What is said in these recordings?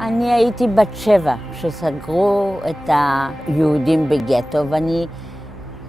אני הייתי בת שבע כשסגרו את היהודים בגטו, ואני,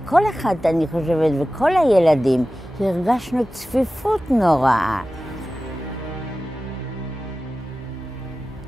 כל אחד, אני חושבת, וכל הילדים, הרגשנו צפיפות נוראה.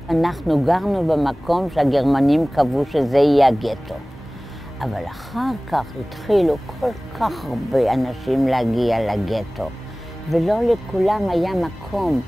אנחנו גרנו במקום שהגרמנים קבעו שזה יהיה הגטו. אבל אחר כך התחילו כל כך הרבה אנשים להגיע לגטו, ולא לכולם היה מקום.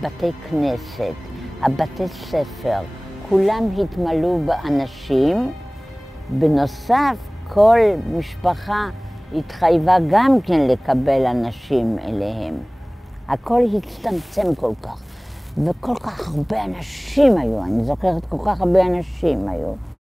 בתי כנסת, הבתי ספר, כולם התמלאו באנשים. בנוסף, כל משפחה התחייבה גם כן לקבל אנשים אליהם. הכל הצטמצם כל כך, וכל כך הרבה אנשים היו, אני זוכרת כל כך הרבה אנשים היו.